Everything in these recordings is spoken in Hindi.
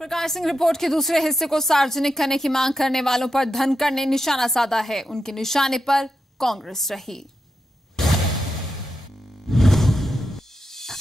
प्रकाश सिंह रिपोर्ट के दूसरे हिस्से को सार्वजनिक करने की मांग करने वालों पर धनखड़ ने निशाना साधा है। उनके निशाने पर कांग्रेस रही।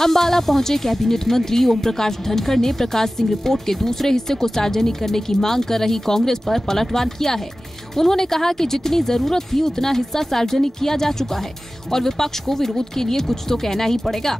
अंबाला पहुँचे कैबिनेट मंत्री ओम प्रकाश धनखड़ ने प्रकाश सिंह रिपोर्ट के दूसरे हिस्से को सार्वजनिक करने की मांग कर रही कांग्रेस पर पलटवार किया है। उन्होंने कहा कि जितनी ज़रूरत थी, उतना हिस्सा सार्वजनिक किया जा चुका है और विपक्ष को विरोध के लिए कुछ तो कहना ही पड़ेगा।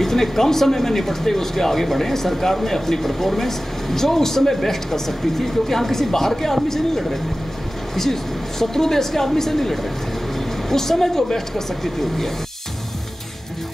इतने कम समय में निपटते हुए उसके आगे बढ़े सरकार ने अपनी परफॉर्मेंस जो उस समय बेस्ट कर सकती थी क्योंकि हम किसी बाहर के आदमी से नहीं लड़ रहे थे। किसी शत्रु देश के आदमी से नहीं लड़ रहे थे। उस समय जो बेस्ट कर सकती थी वो किया।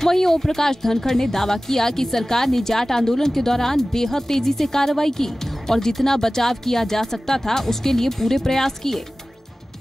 वहीं ओम प्रकाश धनखड़ ने दावा किया कि सरकार ने जाट आंदोलन के दौरान बेहद तेज़ी से कार्रवाई की और जितना बचाव किया जा सकता था उसके लिए पूरे प्रयास किए।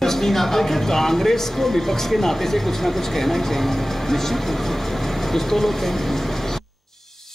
कांग्रेस को विपक्ष के नाते से कुछ ना कुछ कहना ही चाहिए। निश्चित रूप से। कुछ तो लोग कहेंगे।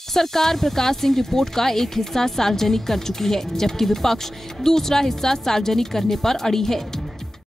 सरकार प्रकाश सिंह रिपोर्ट का एक हिस्सा सार्वजनिक कर चुकी है, जबकि विपक्ष दूसरा हिस्सा सार्वजनिक करने पर अड़ी है।